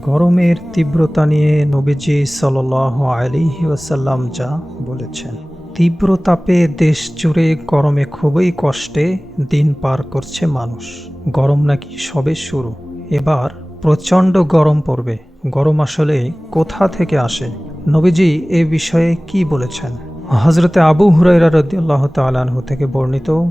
গরমের তীব্রতা নিয়ে নবীজি সাল আলিহি ওয়াসাল্লাম যা বলেছেন। তীব্র তাপে দেশ জুড়ে গরমে খুবই কষ্টে দিন পার করছে মানুষ। গরম নাকি সবে শুরু। এবার প্রচণ্ড গরম পড়বে। গরম আসলে কোথা থেকে আসে? নবীজি এ বিষয়ে কি বলেছেন? হজরতে আবু হুরাইরা রদিয়াল্লাহ তালানহু থেকে বর্ণিত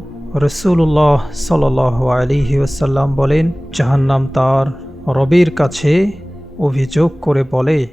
রসুল্লাহ সাল আলিহি ওসাল্লাম বলেন, জাহান্নাম তার রবির কাছে অভিযোগ করে বলে,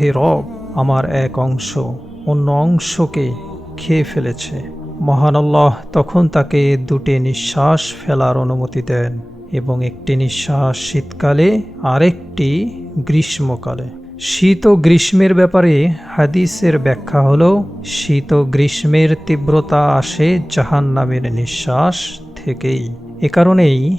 হে রব, আমার এক অংশ অন্য অংশকে খেয়ে ফেলেছে। মহান আল্লাহ তখন তাকে দুটি নিঃশ্বাস ফেলার অনুমতি দেন এবং একটি নিঃশ্বাস শীতকালে, আরেকটি গ্রীষ্মকালে। শীত ও গ্রীষ্মের ব্যাপারে হাদিসের ব্যাখ্যা হল, শীত ও গ্রীষ্মের তীব্রতা আসে জাহান নামের নিঃশ্বাস থেকেই। এ কারণেই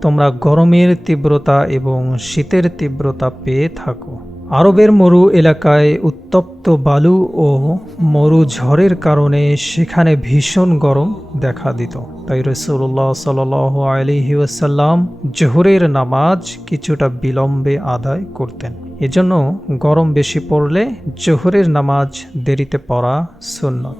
তোমরা গরমের তীব্রতা এবং শীতের তীব্রতা পেয়ে থাকো। আরবের মরু এলাকায় উত্তপ্ত বালু ও মরু ঝড়ের কারণে সেখানে ভীষণ গরম দেখা দিত। তাই রসুল্লাহ সাল আলহি ওয়াসাল্লাম জোহরের নামাজ কিছুটা বিলম্বে আদায় করতেন। এজন্য গরম বেশি পড়লে জোহরের নামাজ দেরিতে পড়া শূন্য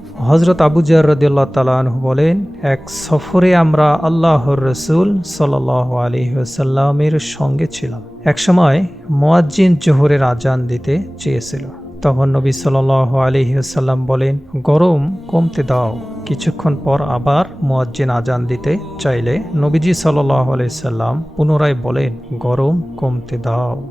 হজরত আবুজার রদুল্লাহ তালাহ বলেন, এক সফরে আমরা আল্লাহর রসুল সাল আলহিহাসাল্লামের সঙ্গে ছিলাম। একসময় মোয়াজ্জিন জোহরের আজান দিতে চেয়েছিল। তখন নবী সাল আলহিহাসাল্লাম বলেন, গরম কমতে দাও। কিছুক্ষণ পর আবার মোয়াজ্জিন আজান দিতে চাইলে নবীজি সাল্লাম পুনরায় বলেন, গরম কমতে দাও।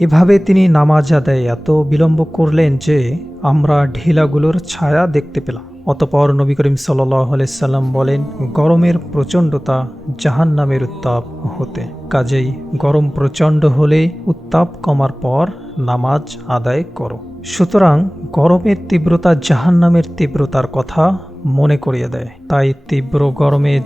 এভাবে তিনি নামাজ আদায় এত বিলম্ব করলেন যে আমরা ঢিলাগুলোর ছায়া দেখতে পেলাম। অতপর নবী করিম সাল্লাম বলেন, গরমের প্রচণ্ডতা জাহান নামের উত্তাপ হতে। কাজেই গরম প্রচণ্ড হলে উত্তাপ কমার পর নামাজ আদায় করো। সুতরাং গরমের তীব্রতা জাহান নামের তীব্রতার কথা মনে করিয়ে দেয়। তাই তীব্র গরমে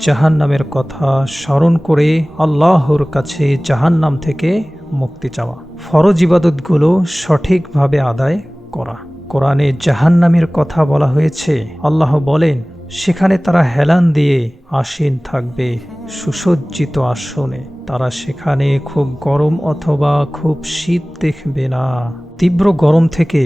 জাহান নামের কথা স্মরণ করে আল্লাহর কাছে জাহান নাম থেকে মুক্তি চাওয়া। ফরজ ইবাদতগুলো সঠিকভাবে আদায় করা। কোরআনে জাহান নামের কথা বলা হয়েছে, আল্লাহ বলেন, সেখানে তারা হেলান দিয়ে আসীন থাকবে, সুসজ্জিত আসনে। তারা সেখানে খুব গরম অথবা খুব শীত দেখবে না। তীব্র গরম থেকে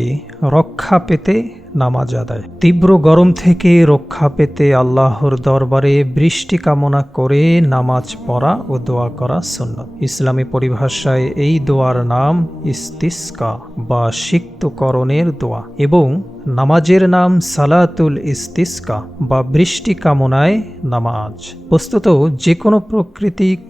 রক্ষা পেতে নামাজ আদায়। তীব্র গরম থেকে রক্ষা পেতে আল্লাহর দরবারে বৃষ্টি কামনা করে নামাজ পড়া ও দোয়া করা সুন্নত। ইসলামী পরিভাষায় এই দোয়ার নাম ইস্তিস্কা বা সিক্তকরণের দোয়া এবং নামাজের নাম সালাতুল ইস্তিস্কা বা বৃষ্টি কামনায় নামাজ। বস্তুত যে কোনো প্রাকৃতিক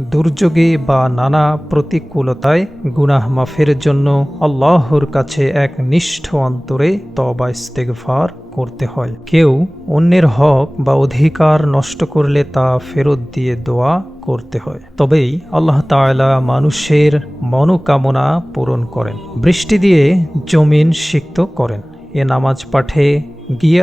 দুর্যোগে বা নানা প্রতিকূলতায় গুনাহ মাফের জন্য আল্লাহর কাছে এক নিষ্ঠ অন্তরে তবা ইস্তেগফার করতে হয়। কেউ অন্যের হক বা অধিকার নষ্ট করলে তা ফেরত দিয়ে দোয়া করতে হয়। তবেই আল্লাহ তালা মানুষের মনোকামনা পূরণ করেন। বৃষ্টি দিয়ে জমিন সিক্ত করেন। এ নামাজ পাঠে গিয়ে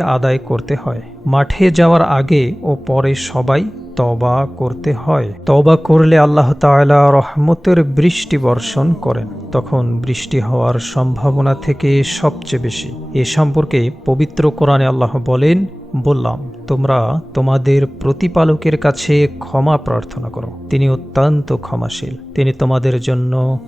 আদায় করতে হয়। মাঠে যাওয়ার আগে ও পরে সবাই তবা করতে হয়। তবা করলে আল্লাহ তালা রহমতের বৃষ্টি বর্ষণ করেন। তখন বৃষ্টি হওয়ার সম্ভাবনা থেকে সবচেয়ে বেশি। এ সম্পর্কে পবিত্র কোরআনে আল্লাহ বলেন বললাম, তোমরা তোমাদের প্রতিপালকের কাছে ক্ষমা প্রার্থনা করো। তিনি অত্যন্ত ক্ষমাশীল। তিনি তোমাদের জন্য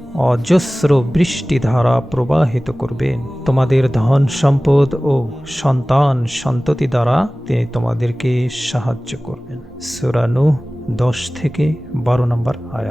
অজস্র বৃষ্টি ধারা প্রবাহিত করবেন। তোমাদের ধন সম্পদ ও সন্তান সন্ততি দ্বারা তিনি তোমাদেরকে সাহায্য করবেন। সুরানু দশ থেকে বারো নম্বর আয়াত।